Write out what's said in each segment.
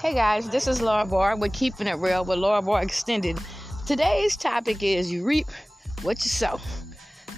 Hey guys, this is Laura Barr with Keeping It Real with Laura Barr Extended. Today's topic is you reap what you sow.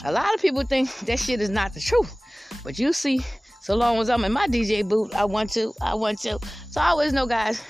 A lot of people think that shit is not the truth, but you see, so long as I'm in my DJ booth, I want to, I want to. So I always know, guys,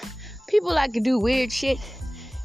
people like to do weird shit.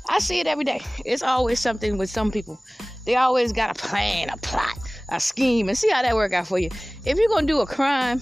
I see it every day. It's always something with some people. They always got a plan, a plot, a scheme, and see how that work out for you. If you're gonna do a crime,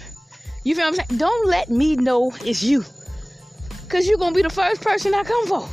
you feel what I'm saying? Don't let me know it's you. Cause you're gonna be the first person I come for.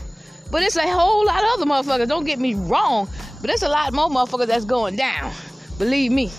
But it's a whole lot of other motherfuckers. Don't get me wrong, but there's a lot more motherfuckers that's going down. Believe me.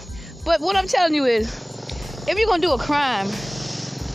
But what I'm telling you is, if you're gonna do a crime,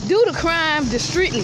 do the crime discreetly.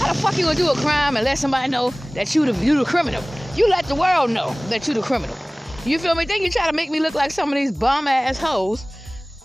How the fuck you gonna do a crime and let somebody know that you the you the criminal? You let the world know that you the criminal. You feel me? Then you try to make me look like some of these bum ass hoes.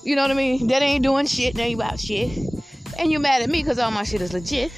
You know what I mean? That ain't doing shit, they ain't about shit. And you mad at me because all my shit is legit.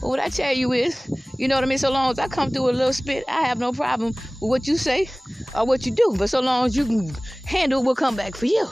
What I tell you is, you know what I mean? So long as I come through a little spit, I have no problem with what you say or what you do. But so long as you can handle will come back for you.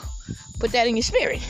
Put that in your spirit.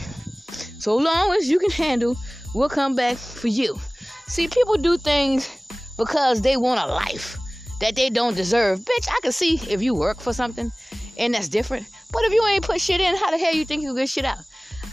So long as you can handle will come back for you. See, people do things because they want a life that they don't deserve. Bitch, I can see if you work for something and that's different. But if you ain't put shit in, how the hell you think you get shit out?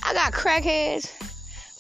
I got crackheads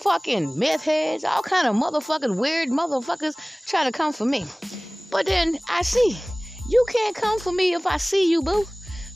fucking meth heads, all kind of motherfucking weird motherfuckers trying to come for me. But then I see, you can't come for me if I see you, boo.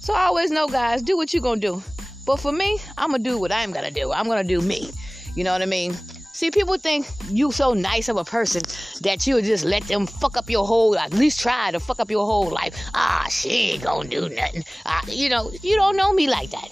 So I always know, guys, do what you gonna do. But for me, I'm gonna do what I'm gonna do. I'm gonna do me. You know what I mean? See, people think you so nice of a person that you'll just let them fuck up your whole, at least try to fuck up your whole life. Ah, she ain't gonna do nothing. Ah, you know, you don't know me like that.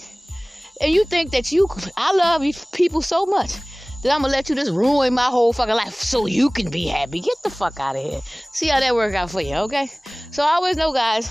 And you think that you, I love people so much that I'm gonna let you just ruin my whole fucking life so you can be happy. Get the fuck out of here. See how that work out for you, okay? So I always know, guys,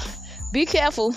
be careful,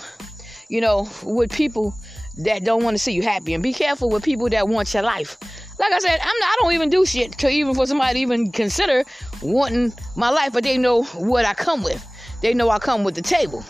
you know, with people that don't want to see you happy, and be careful with people that want your life. Like I said, I'm not, I don't even do shit to even for somebody to even consider wanting my life, but they know what I come with. They know I come with the table.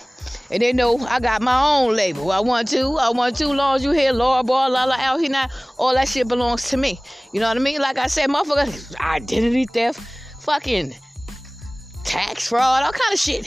And they know I got my own label. I want to, I want to. Long as you hear Laura Barr, La La out here now, all that shit belongs to me. You know what I mean? Like I said, motherfucker, identity theft, fucking tax fraud, all kind of shit.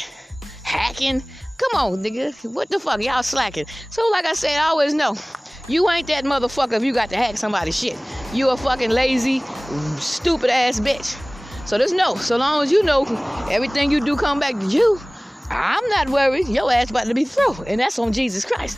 Hacking. Come on, nigga. What the fuck? Y'all slacking. So, like I said, I always know. You ain't that motherfucker if you got to hack somebody's shit. You a fucking lazy, stupid ass bitch. So just know, so long as you know everything you do come back to you, I'm not worried. Your ass about to be through. And that's on Jesus Christ.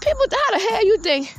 People, how the hell you think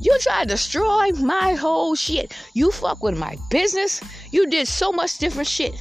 you try to destroy my whole shit? You fuck with my business. You did so much different shit.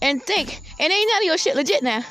And think, and ain't none of your shit legit now.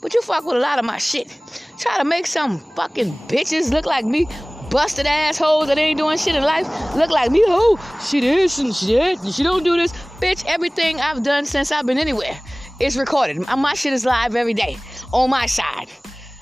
But you fuck with a lot of my shit. Try to make some fucking bitches look like me. Busted assholes that ain't doing shit in life look like me. Oh, she this and that. She don't do this. Bitch, everything I've done since I've been anywhere is recorded. My shit is live every day on my side.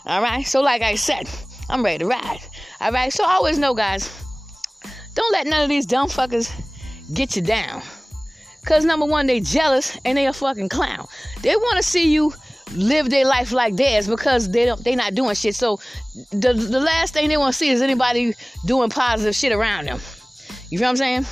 All right. So, like I said, I'm ready to ride. All right. So, always know, guys, don't let none of these dumb fuckers get you down. Cause number one, they jealous and they a fucking clown. They want to see you live their life like theirs because they don't they not doing shit. So the the last thing they want to see is anybody doing positive shit around them. You feel what I'm saying?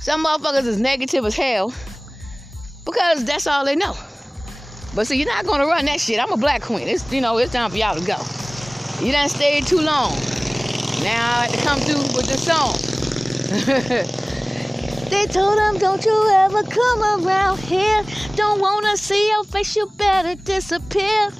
Some motherfuckers is negative as hell because that's all they know. But see, you're not gonna run that shit. I'm a black queen. It's you know, it's time for y'all to go. You done stayed too long. Now I have to come through with the song. they told him, don't you ever come around here. Don't wanna see your face, you better disappear.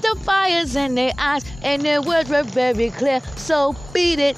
The fires in their eyes and their words were very clear. So beat it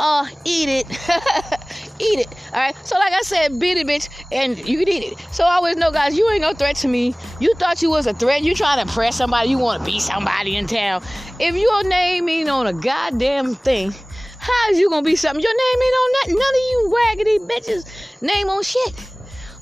or eat it. eat it. All right. So like I said, beat it, bitch, and you can eat it. So I always know, guys, you ain't no threat to me. You thought you was a threat. You trying to impress somebody. You want to be somebody in town. If your name ain't on a goddamn thing, how is you gonna be something? Your name ain't on nothing. None of you raggedy bitches name on shit.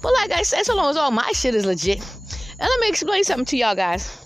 But like I said, so long as all my shit is legit. And let me explain something to y'all guys.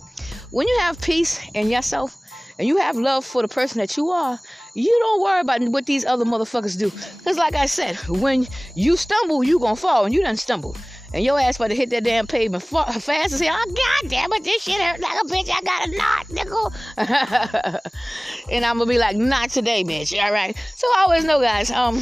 When you have peace in yourself and you have love for the person that you are, you don't worry about what these other motherfuckers do. Because, like I said, when you stumble, you gonna fall, and you done stumble. And your ass about to hit that damn pavement fast and say, oh, God damn it, this shit hurt like a bitch. I got a knot, nigga. and I'm going to be like, not today, bitch. All right. So I always know, guys, um,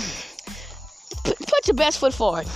put your best foot forward.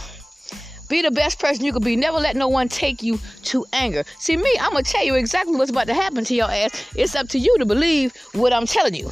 Be the best person you could be. Never let no one take you to anger. See, me, I'm going to tell you exactly what's about to happen to your ass. It's up to you to believe what I'm telling you.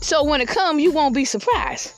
So when it comes, you won't be surprised.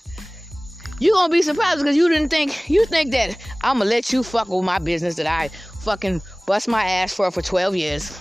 You gonna be surprised because you didn't think you think that I'ma let you fuck with my business that I fucking bust my ass for for 12 years.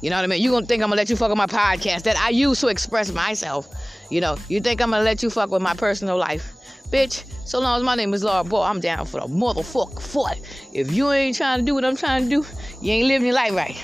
You know what I mean? You gonna think I'm gonna let you fuck with my podcast that I use to express myself. You know, you think I'm gonna let you fuck with my personal life. Bitch, so long as my name is Laura Boy, I'm down for the motherfucker fight. If you ain't trying to do what I'm trying to do, you ain't living your life right.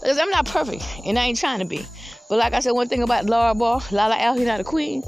Because I'm not perfect, and I ain't trying to be. But like I said, one thing about Laura Barr, Lala Al, he's not a queen,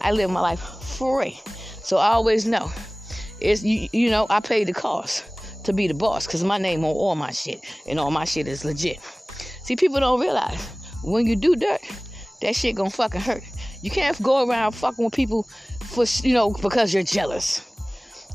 I live my life free. So I always know, it's you, you know, I paid the cost to be the boss because my name on all my shit, and all my shit is legit. See, people don't realize when you do dirt, that shit gonna fucking hurt. You can't go around fucking with people for you know because you're jealous.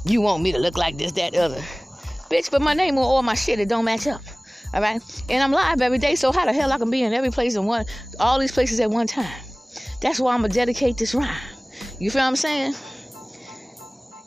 You want me to look like this, that, other. Bitch, but my name on all my shit, it don't match up. All right? And I'm live every day, so how the hell I can be in every place in one, all these places at one time? That's why I'm gonna dedicate this rhyme. You feel what I'm saying?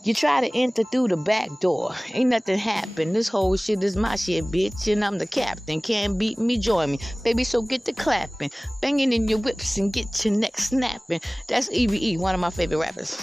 You try to enter through the back door. Ain't nothing happen. This whole shit is my shit, bitch. And I'm the captain. Can't beat me, join me. Baby, so get the clapping. Banging in your whips and get your neck snapping. That's EVE, one of my favorite rappers.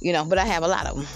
You know, but I have a lot of them.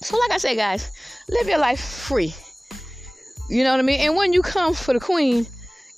So, like I say, guys, live your life free. You know what I mean? And when you come for the queen,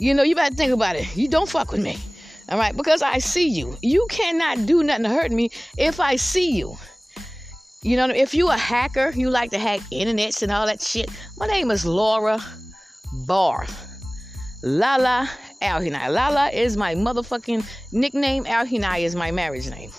you know, you better think about it. You don't fuck with me. All right? Because I see you. You cannot do nothing to hurt me if I see you. You know, if you a hacker, you like to hack internets and all that shit. My name is Laura Barr. Lala Alhinai. Lala is my motherfucking nickname. Alhinai is my marriage name.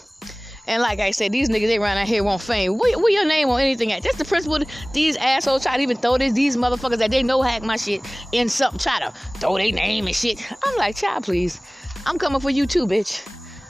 And like I said, these niggas they run out here want fame. Where, where your name on anything at? That's the principle. These assholes try to even throw this. These motherfuckers that they know hack my shit in something. Try to throw their name and shit. I'm like, child, please. I'm coming for you too, bitch.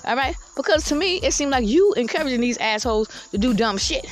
All right? Because to me, it seemed like you encouraging these assholes to do dumb shit.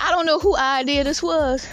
I don't know who idea this was,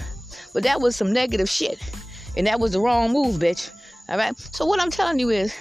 but that was some negative shit. And that was the wrong move, bitch. All right? So what I'm telling you is,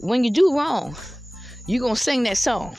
when you do wrong, you going to sing that song.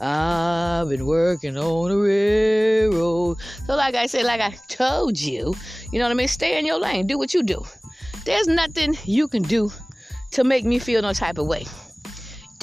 I've been working on the railroad. So, like I said, like I told you, you know what I mean? Stay in your lane. Do what you do. There's nothing you can do to make me feel no type of way.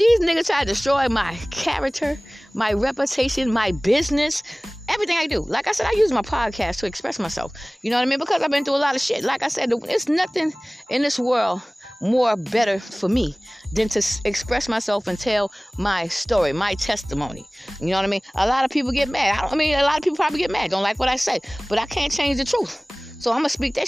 These niggas try to destroy my character, my reputation, my business, everything I do. Like I said, I use my podcast to express myself. You know what I mean? Because I've been through a lot of shit. Like I said, it's nothing in this world more better for me than to express myself and tell my story, my testimony. You know what I mean? A lot of people get mad. I, I mean, a lot of people probably get mad, don't like what I say, but I can't change the truth. So I'm gonna speak that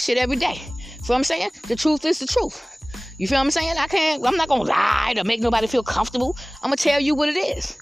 shit every day. What I'm saying? The truth is the truth. You feel what I'm saying? I can't, I'm not gonna lie to make nobody feel comfortable. I'm gonna tell you what it is.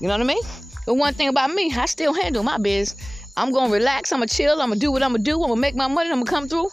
You know what I mean? The one thing about me, I still handle my biz. I'm gonna relax, I'm gonna chill, I'm gonna do what I'm gonna do, I'm gonna make my money, I'm gonna come through.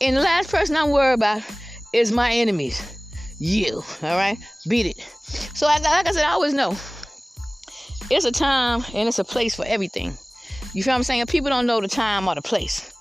And the last person I'm worried about is my enemies. You, all right? Beat it. So, like I said, I always know it's a time and it's a place for everything. You feel what I'm saying? People don't know the time or the place.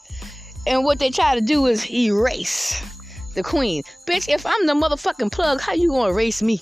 And what they try to do is erase the queen. Bitch, if I'm the motherfucking plug, how you gonna erase me?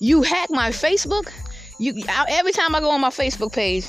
You hack my Facebook? You every time I go on my Facebook page,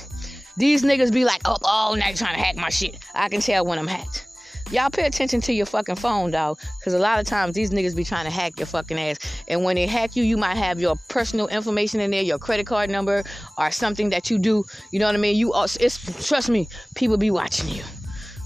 these niggas be like up oh, all night trying to hack my shit. I can tell when I'm hacked. Y'all pay attention to your fucking phone, dog. Because a lot of times these niggas be trying to hack your fucking ass. And when they hack you, you might have your personal information in there, your credit card number, or something that you do. You know what I mean? You, uh, it's trust me, people be watching you.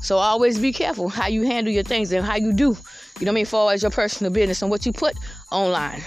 So always be careful how you handle your things and how you do. You know what I mean? Far as your personal business and what you put online.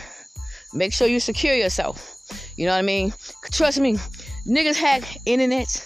Make sure you secure yourself. You know what I mean? Trust me, niggas hack internets.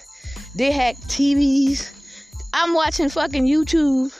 They hack TVs. I'm watching fucking YouTube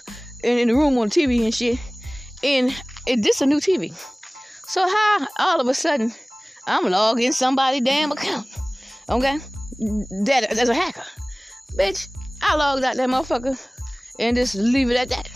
in, in the room on TV and shit. And it, this a new TV. So how all of a sudden I'm logging somebody damn account. Okay? That as a hacker. Bitch, I logged out that motherfucker and just leave it at that.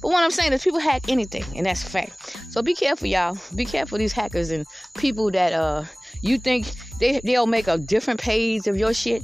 But what I'm saying is people hack anything, and that's a fact. So be careful, y'all. Be careful these hackers and people that uh you think they they'll make a different page of your shit,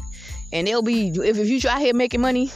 and they'll be if, if you try here making money,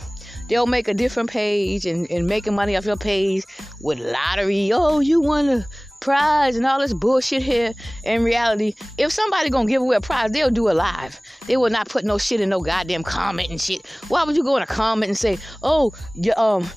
they'll make a different page and, and making money off your page with lottery. Oh, you won a prize and all this bullshit here. In reality, if somebody gonna give away a prize, they'll do it live. They will not put no shit in no goddamn comment and shit. Why would you go in a comment and say, "Oh, you, um,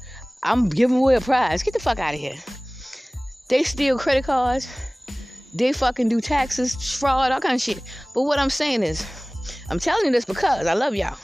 I'm giving away a prize. Get the fuck out of here. They steal credit cards. They fucking do taxes, fraud, all kind of shit. But what I'm saying is, I'm telling you this because I love y'all.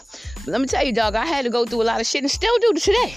But let me tell you, dog, I had to go through a lot of shit and still do today.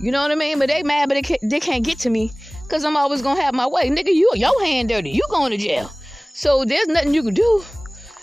You know what I mean? But they mad, but they can't, they can't get to me because I'm always gonna have my way. Nigga, you your hand dirty. You going to jail. So there's nothing you can do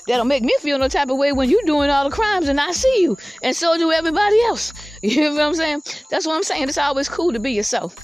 that'll make me feel no type of way when you doing all the crimes and I see you. And so do everybody else. You know what I'm saying? That's what I'm saying. It's always cool to be yourself.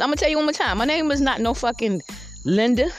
I'm gonna tell you one more time. My name is not no fucking Linda.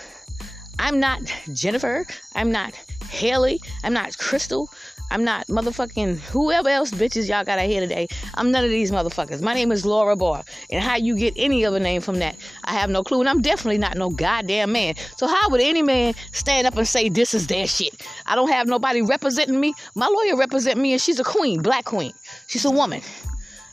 I'm not Jennifer. I'm not Haley. I'm not Crystal. I'm not motherfucking whoever else bitches y'all got out here today. I'm none of these motherfuckers. My name is Laura Barr. And how you get any other name from that, I have no clue. And I'm definitely not no goddamn man. So how would any man stand up and say this is their shit? I don't have nobody representing me. My lawyer represent me and she's a queen, black queen. She's a woman.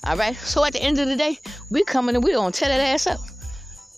All right. So at the end of the day, we coming and we gonna tear that ass up.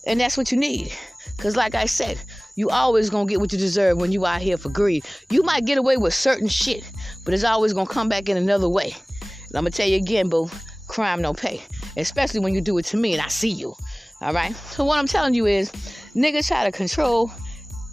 And that's what you need. Cause like I said, you always gonna get what you deserve when you out here for greed. You might get away with certain shit, but it's always gonna come back in another way. And I'm gonna tell you again, boo, crime no pay. Especially when you do it to me and I see you. All right. So what I'm telling you is, niggas try to control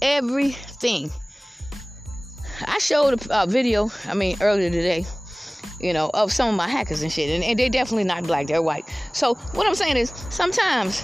everything. I showed a video, I mean, earlier today, you know, of some of my hackers and shit, and, and they're definitely not black, they're white. So what I'm saying is, sometimes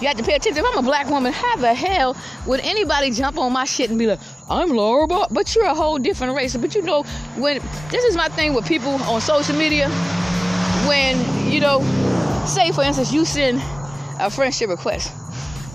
you have to pay attention. If I'm a black woman, how the hell would anybody jump on my shit and be like, I'm Laura, but you're a whole different race. But you know, when this is my thing with people on social media, when you know, say for instance, you send a friendship request.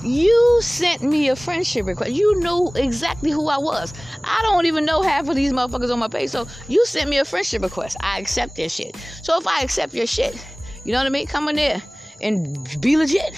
You sent me a friendship request. You know exactly who I was. I don't even know half of these motherfuckers on my page. So you sent me a friendship request. I accept their shit. So if I accept your shit, you know what I mean? Come in there and be legit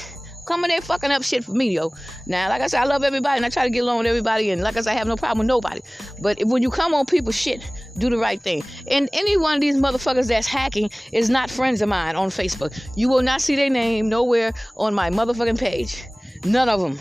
coming there fucking up shit for me, yo. Now, like I said, I love everybody and I try to get along with everybody. And like I said, I have no problem with nobody. But when you come on people's shit, do the right thing. And any one of these motherfuckers that's hacking is not friends of mine on Facebook. You will not see their name nowhere on my motherfucking page. None of them.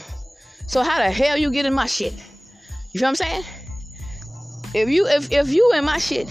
So how the hell you get in my shit? You feel what I'm saying? If you if if you in my shit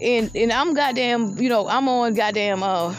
and and I'm goddamn, you know, I'm on goddamn uh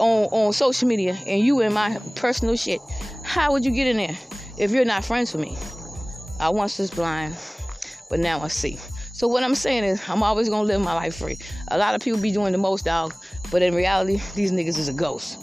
on on social media and you in my personal shit, how would you get in there if you're not friends with me? I once was blind, but now I see. So what I'm saying is, I'm always gonna live my life free. A lot of people be doing the most dog, but in reality, these niggas is a ghost.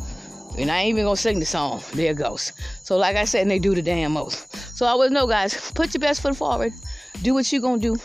And I ain't even gonna sing the song. They're ghosts. So like I said, they do the damn most. So I always know, guys, put your best foot forward. Do what you gonna do.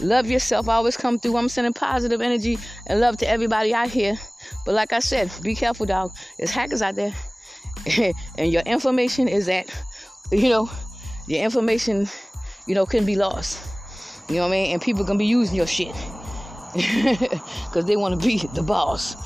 Love yourself. Always come through. I'm sending positive energy and love to everybody out here. But like I said, be careful, dog. There's hackers out there. and your information is that, you know, your information, you know, can be lost. You know what I mean? And people can be using your shit. Because they want to be the boss.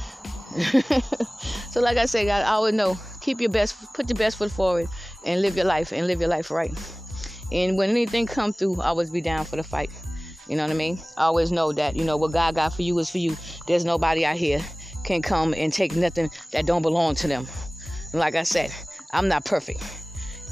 so like I said, I always know, keep your best, put your best foot forward and live your life and live your life right. And when anything come through, always be down for the fight. You know what I mean? I always know that, you know, what God got for you is for you. There's nobody out here can come and take nothing that don't belong to them. And like I said, I'm not perfect.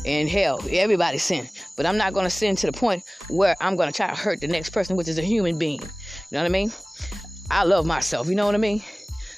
And hell, everybody sin. But I'm not gonna sin to the point where I'm gonna try to hurt the next person, which is a human being. You know what I mean? I love myself, you know what I mean?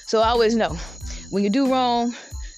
So I always know when you do wrong,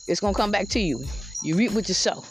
it's gonna come back to you. You reap what you sow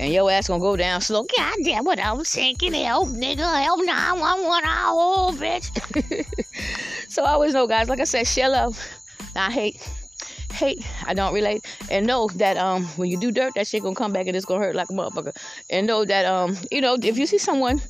and your ass gonna go down slow. God damn, what I'm sinking, help, nigga, help 911, oh, bitch. so I always know, guys, like I said, share love. I hate, hate, I don't relate. And know that um when you do dirt, that shit gonna come back and it's gonna hurt like a motherfucker. And know that um, you know, if you see someone,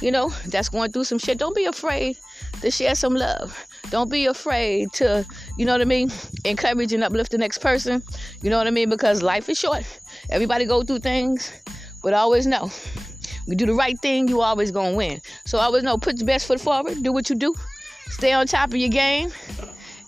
you know, that's going through some shit, don't be afraid to share some love. Don't be afraid to, you know what I mean, encourage and uplift the next person. You know what I mean? Because life is short. Everybody go through things, but always know, you do the right thing, you always gonna win. So always know, put your best foot forward, do what you do, stay on top of your game,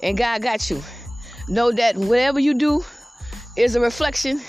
and God got you. Know that whatever you do is a reflection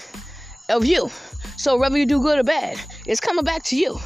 of you. So whether you do good or bad, it's coming back to you.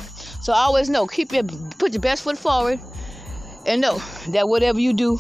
So always know, keep your put your best foot forward, and know that whatever you do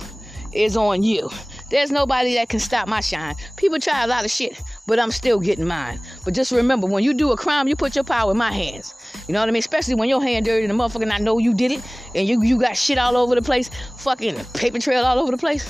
is on you. There's nobody that can stop my shine. People try a lot of shit, but I'm still getting mine. But just remember, when you do a crime, you put your power in my hands. You know what I mean? Especially when your hand dirty and the motherfucker I know you did it, and you you got shit all over the place, fucking paper trail all over the place.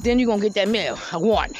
Then you gonna get that mail, a warrant,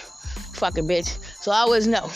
fucking bitch. So I always know.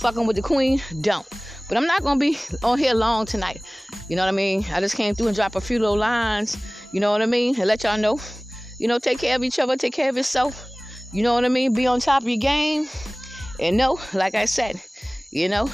Fucking with the queen, don't. But I'm not gonna be on here long tonight. You know what I mean? I just came through and dropped a few little lines. You know what I mean? And let y'all know. You know, take care of each other, take care of yourself. You know what I mean? Be on top of your game. And no, like I said, you know,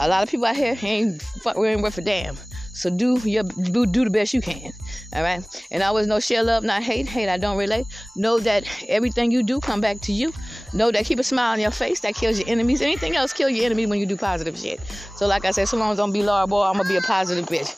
a lot of people out here ain't ain't worth a damn. So do your do, do the best you can. All right. And I always know share love, not hate. Hate I don't relate. Know that everything you do come back to you. Know that keep a smile on your face. That kills your enemies. Anything else kill your enemy when you do positive shit. So like I said, so long as don't be Laura Barr, I'm gonna be a positive bitch.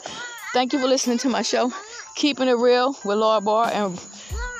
Thank you for listening to my show. Keeping it real with Laura Barr and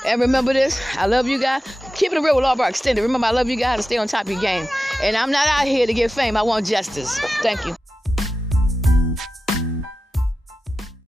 and remember this, I love you guys. Keep it real with Laura Barr Extended. Remember, I love you guys to stay on top of your game. And I'm not out here to get fame. I want justice. Thank you.